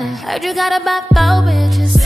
Heard you got about four bitches.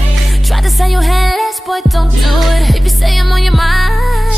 Try to say you headless, boy, don't do it. If you say I'm on your mind,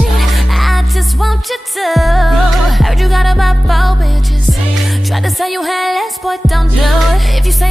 I just want you to. Heard you got about four bitches. Try to say you headless, boy, don't do it. If you say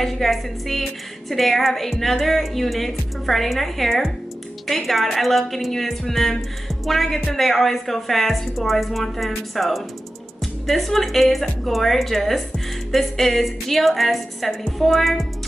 as you guys can see, today I have another unit from Friday Night Hair. Thank God, I love getting units from them. When I get them, they always go fast. People always want them, so. This one is gorgeous. This is GLS 74.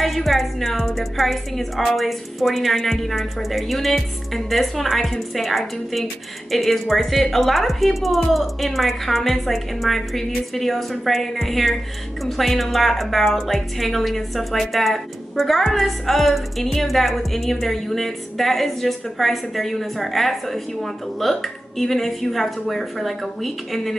As you guys know, the pricing is always $49.99 for their units. And this one, I can say I do think it is worth it. A lot of people in my comments, like in my previous videos from Friday Night Hair, complain a lot about like tangling and stuff like that. Regardless of any of that with any of their units, that is just the price that their units are at. So if you want the look, even if you have to wear it for like a week and then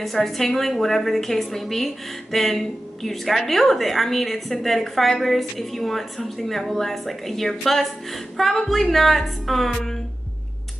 it starts tangling, whatever the case may be, then you just gotta deal with it. I mean, it's synthetic fibers. If you want something that will last like a year plus, probably not um,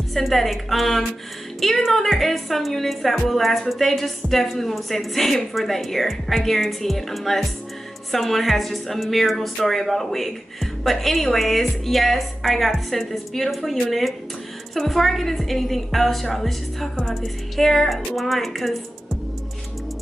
synthetic. Um, even though there is some units that will last, but they just definitely won't stay the same for that year. I guarantee it, unless someone has just a miracle story about a wig. But anyways, yes, I got sent this beautiful unit. So before I get into anything else, y'all, let's just talk about this hairline, cause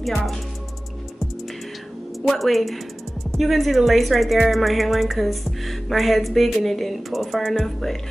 y'all, what wig? You can see the lace right there in my hairline because my head's big and it didn't pull far enough, but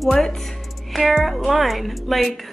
what hairline? Like,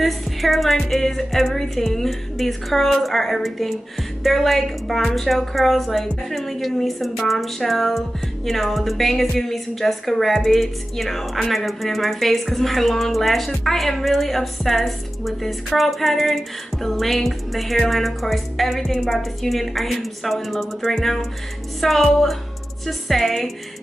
this hairline is everything. These curls are everything. They're like bombshell curls, like definitely giving me some bombshell. You know, the bang is giving me some Jessica Rabbit. You know, I'm not gonna put it in my face because my long lashes. I am really obsessed with this curl pattern, the length, the hairline, of course, everything about this unit I am so in love with right now. So, just say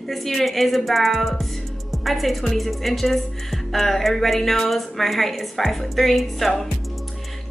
this unit is about I'd say 26 inches. Uh, everybody knows my height is five foot three, so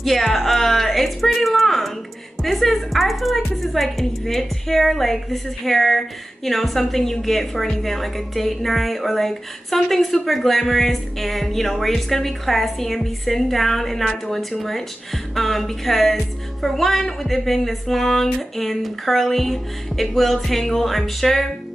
yeah, uh, it's pretty long. This is, I feel like this is like an event hair. Like this is hair, you know, something you get for an event like a date night or like something super glamorous and you know, where you're just gonna be classy and be sitting down and not doing too much. Um, because for one, with it being this long and curly, it will tangle, I'm sure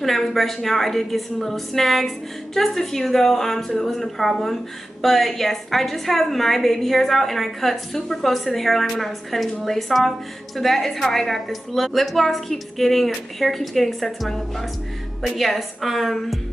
when I was brushing out I did get some little snags just a few though um so that wasn't a problem. But yes I just have my baby hairs out and I cut super close to the hairline when I was cutting the lace off. So that is how I got this look lip gloss. Keeps getting hair keeps getting stuck to my lip gloss. But yes um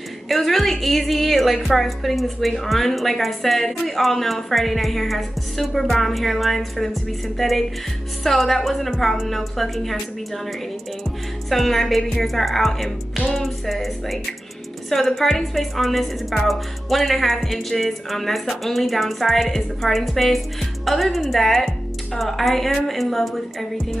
it was really easy like far as putting this wig on. Like i said we all know friday night hair has super bomb hairlines for them to be synthetic. So that wasn't a problem. No plucking has to be done or anything some of my baby hairs are out and boom says like so the parting space on this is about one and a half inches um, that's the only downside is the parting space other than that uh, i am in love with everything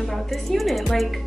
about this unit like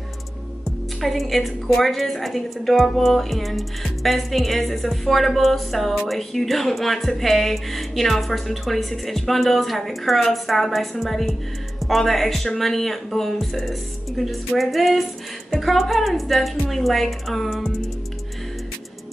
I think it's gorgeous. I think it's adorable and best thing is it's affordable. So if you don't want to pay, you know, for some 26 inch bundles, have it curled, styled by somebody, all that extra money, boom sis. You can just wear this. The curl pattern is definitely like, um,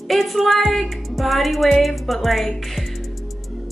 it's like body wave, but like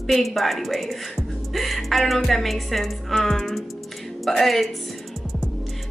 big body wave. I don't know if that makes sense. Um, but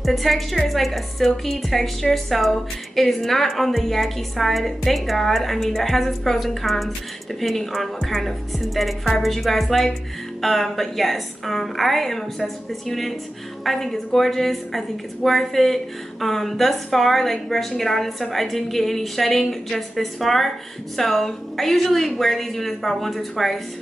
the texture is like a silky texture, so it is not on the yucky side, thank God. I mean, that has its pros and cons depending on what kind of synthetic fibers you guys like. Um, but yes, um, I am obsessed with this unit. I think it's gorgeous. I think it's worth it. Um, thus far, like brushing it on and stuff, I didn't get any shedding just this far. So I usually wear these units about once or twice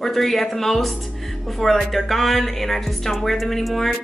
or three at the most before like they're gone and I just don't wear them anymore.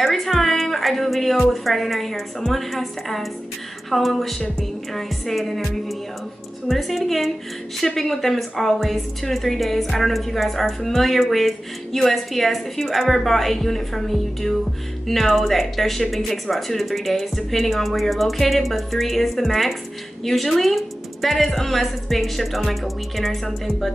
Every time I do a video with Friday Night Hair, someone has to ask, how long was shipping and I say it in every video. So I'm gonna say it again. Shipping with them is always two to three days. I don't know if you guys are familiar with USPS. If you ever bought a unit from me, you do know that their shipping takes about two to three days depending on where you're located, but three is the max usually. That is unless it's being shipped on like a weekend or something, but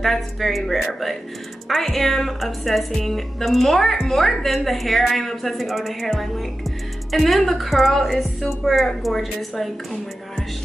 that's very rare. But I am obsessing, the more, more than the hair, I am obsessing over the hairline length. And then the curl is super gorgeous, like, oh my gosh.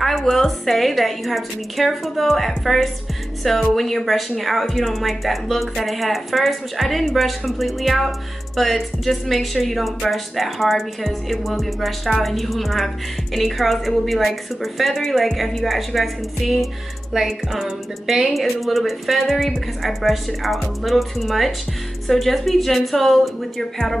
I will say that you have to be careful though at first. So when you're brushing it out, if you don't like that look that it had at first, which I didn't brush completely out, but just make sure you don't brush that hard because it will get brushed out and you will not have any curls. It will be like super feathery, like if you guys, you guys can see, like um, the bang is a little bit feathery because I brushed it out a little too much. So just be gentle with your paddle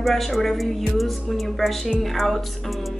brush or whatever you use when you're brushing out um,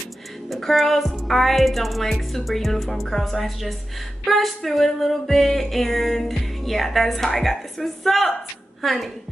the curls, I don't like super uniform curls, so I have to just brush through it a little bit. And yeah, that is how I got this result, honey.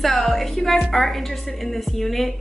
So if you guys are interested in this unit,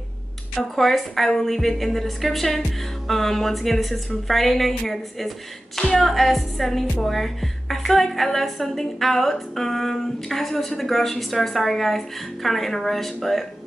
of course i will leave it in the description. Um, once again this is from friday night hair. This is gls 74 i feel like i left something out. Um, i have to go to the grocery store. Sorry guys. Kind of in a rush but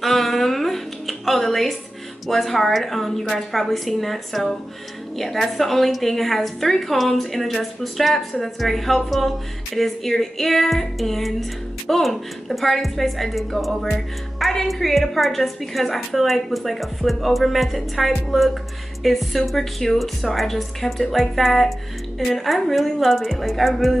um oh the lace was hard. Um, you guys probably seen that. So yeah, that's the only thing. It has three combs and adjustable straps, so that's very helpful. It is ear to ear and boom. The parting space I did go over. I didn't create a part just because I feel like with like a flip over method type look, it's super cute. So I just kept it like that. And I really love it. Like I really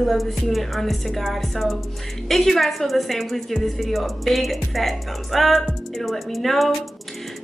love this unit, honest to God. So if you guys feel the same, please give this video a big fat thumbs up. It'll let me know.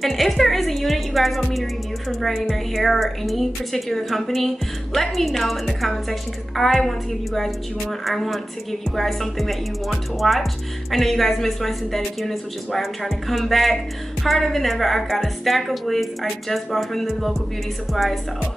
And if there is a unit you guys want me to review from Friday Night Hair or any particular company, let me know in the comment section because I want to give you guys what you want. I want to give you guys something that you want to watch. I know you guys missed my synthetic units, which is why I'm trying to come back harder than ever. I've got a stack of wigs I just bought from the local beauty supply, so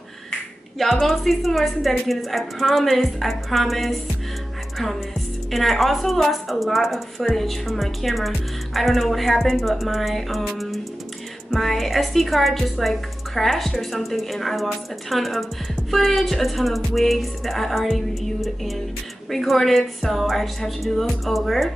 y'all gonna see some more synthetic units. I promise, I promise, I promise. And I also lost a lot of footage from my camera. I don't know what happened, but my um, my SD card just like crashed or something and I lost a ton of footage, a ton of wigs that I already reviewed and recorded. So I just have to do those over.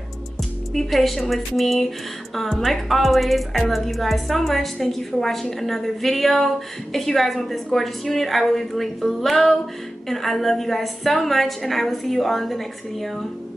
Be patient with me. Um, like always, I love you guys so much. Thank you for watching another video. If you guys want this gorgeous unit, I will leave the link below. And I love you guys so much and I will see you all in the next video.